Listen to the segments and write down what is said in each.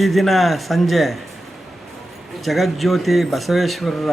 ಈ ದಿನ ಸಂಜೆ ಜಗಜ್ಯೋತಿ ಬಸವೇಶ್ವರರ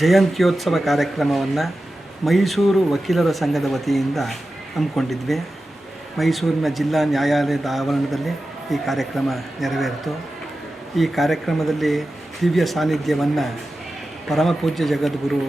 ಜಯಂತ್ಯೋತ್ಸವ ಕಾರ್ಯಕ್ರಮವನ್ನು ಮೈಸೂರು ವಕೀಲರ ಸಂಘದ ವತಿಯಿಂದ ಹಮ್ಮಿಕೊಂಡಿದ್ವಿ. ಮೈಸೂರಿನ ಜಿಲ್ಲಾ ನ್ಯಾಯಾಲಯದ ಆವರಣದಲ್ಲಿ ಈ ಕಾರ್ಯಕ್ರಮ ನೆರವೇರಿತು. ಈ ಕಾರ್ಯಕ್ರಮದಲ್ಲಿ ದಿವ್ಯ ಸಾನ್ನಿಧ್ಯವನ್ನು ಪರಮಪೂಜ್ಯ ಜಗದ್ಗುರು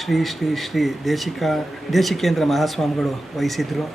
ಶ್ರೀ ಶ್ರೀ ಶ್ರೀ ದೇಶಿಕ, ದೇಶಿಕೇಂದ್ರ ಮಹಾಸ್ವಾಮಿಗಳು ವಹಿಸಿದರು.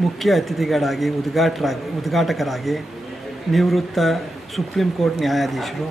ಮುಖ್ಯ ಅತಿಥಿಗಳಾಗಿ ಉದ್ಘಾಟರಾಗಿ, ಉದ್ಘಾಟಕರಾಗಿ ನಿವೃತ್ತ ಸುಪ್ರೀಂ ಕೋರ್ಟ್ ನ್ಯಾಯಾಧೀಶರು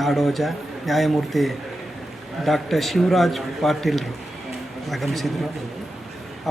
ನಾಡೋಜ, ನ್ಯಾಯಮೂರ್ತಿ ಡಾಕ್ಟರ್ ಶಿವರಾಜ್ ಪಾಟೀಲ್ರು ಆಗಮಿಸಿದರು.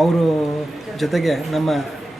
ಅವರು ಜೊತೆಗೆ ನಮ್ಮ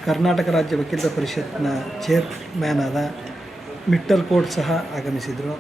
ಕರ್ನಾಟಕ ರಾಜ್ಯ ವಕೀಲರ ಪರಿಷತ್ನ ಚೇರ್ಮ್ಯಾನ್ ಆದ ಮಿಟ್ಟಲ್ ಕೋರ್ಟ್ ಸಹ ಆಗಮಿಸಿದರು.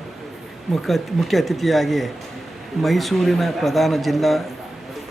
ಮುಖ್ಯ ಮುಖ್ಯ ಅತಿಥಿಯಾಗಿ ಮೈಸೂರಿನ ಪ್ರಧಾನ ಜಿಲ್ಲಾ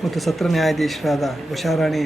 ಮತ್ತು ಸತ್ರ ನ್ಯಾಯಾಧೀಶರಾದ ಉಷಾರಾಣಿ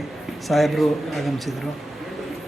ಸಾಹೇಬರು ಆಗಮಿಸಿದರು.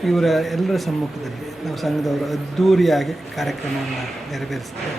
ಇವರ ಎಲ್ಲರ ಸಮ್ಮುಖದಲ್ಲಿ ನಾವು ಸಂಘದವರು ಅದ್ಧೂರಿಯಾಗಿ ಕಾರ್ಯಕ್ರಮವನ್ನು ನೆರವೇರಿಸ್ತೇವೆ.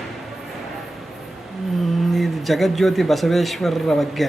ಇದು ಜಗಜ್ಯೋತಿ ಬಸವೇಶ್ವರರ ಬಗ್ಗೆ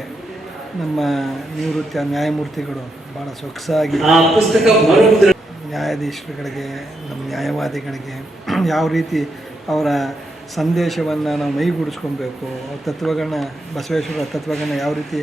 ನಮ್ಮ ನಿವೃತ್ತ ನ್ಯಾಯಮೂರ್ತಿಗಳು ಭಾಳ ಸೊಗಸಾಗಿ ನ್ಯಾಯಾಧೀಶರುಗಳಿಗೆ ನಮ್ಮ ನ್ಯಾಯವಾದಿಗಳಿಗೆ ಯಾವ ರೀತಿ ಅವರ ಸಂದೇಶವನ್ನು ನಾವು ಮೈಗೂಡಿಸ್ಕೊಬೇಕು ಅವ್ರ ತತ್ವಗಳನ್ನ ಬಸವೇಶ್ವರ ತತ್ವಗಳನ್ನ ಯಾವ ರೀತಿ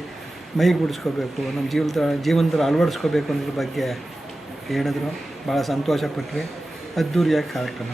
ಮೈಗೂಡಿಸ್ಕೋಬೇಕು ನಮ್ಮ ಜೀವನದ ಜೀವನದಲ್ಲಿ ಅಳವಡಿಸ್ಕೋಬೇಕು ಅನ್ನೋದ್ರ ಬಗ್ಗೆ ಹೇಳಿದ್ರು. ಭಾಳ ಸಂತೋಷಪಟ್ವಿ. ಅದ್ಧೂರಿಯಾಗಿ ಕಾರ್ಯಕ್ರಮ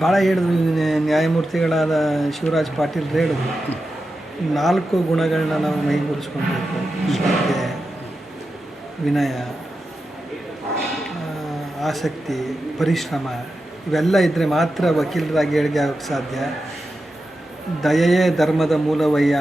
ಭಾಳ ಹೇಳಿದ್ರು ನ್ಯಾ- ನ್ಯಾಯಮೂರ್ತಿಗಳಾದ ಶಿವರಾಜ್ ಪಾಟೀಲ್ ಹೇಳಿದ್ರು, ನಾಲ್ಕು ಗುಣಗಳನ್ನ ನಾವು ಮೈಗೂಡಿಸ್ಕೊಳ್ಬೇಕು ಶ್ರದ್ಧೆ, ವಿನಯ ಆಸಕ್ತಿ, ಪರಿಶ್ರಮ, ಇವೆಲ್ಲ ಇದ್ದರೆ ಮಾತ್ರ ವಕೀಲರಾಗಿ ಏಳಿಗೆ ಆಗೋಕ್ಕೆ ಸಾಧ್ಯ. ದಯೆಯೇ ಧರ್ಮದ ಮೂಲವಯ್ಯ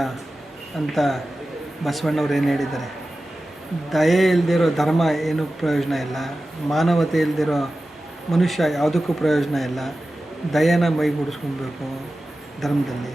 ಅಂತ ಬಸವಣ್ಣವ್ರು ಏನು ಹೇಳಿದ್ದಾರೆ. ದಯೆ ಇಲ್ದಿರೋ ಧರ್ಮ ಏನೂ ಪ್ರಯೋಜನ ಇಲ್ಲ. ಮಾನವತೆ ಇಲ್ದಿರೋ ಮನುಷ್ಯ ಯಾವುದಕ್ಕೂ ಪ್ರಯೋಜನ ಇಲ್ಲ. ದಯೆನ ಮೈಗೂಡಿಸ್ಕೊಬೇಕು ಧರ್ಮದಲ್ಲಿ.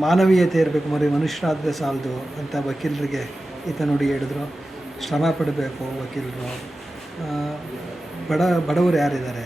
ಮಾನವೀಯತೆ ಇರಬೇಕು. ಮರಿ ಮನುಷ್ಯರಾದರೆ ಸಾಲದು ಅಂತ ವಕೀಲರಿಗೆ ಈತ ನೋಡಿ ಹೇಳಿದ್ರು. ಶ್ರಮ ಪಡಬೇಕು ವಕೀಲರು. ಬಡ, ಬಡವರು ಯಾರಿದ್ದಾರೆ?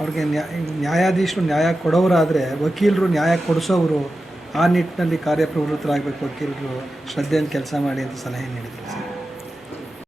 ಅವ್ರಿಗೆ ನ್ಯಾಯ ನ್ಯಾಯಾಧೀಶರು ನ್ಯಾಯ ಕೊಡೋರಾದರೆ ವಕೀಲರು ನ್ಯಾಯ ಕೊಡಿಸೋರು ಆ ನಿಟ್ಟಿನಲ್ಲಿ ಕಾರ್ಯಪ್ರವೃತ್ತರಾಗಬೇಕು ವಕೀಲರು. ಶ್ರದ್ಧೆಯಿಂದ ಕೆಲಸ ಮಾಡಿ ಅಂತ ಸಲಹೆ ನೀಡಿದರು ಸರ್.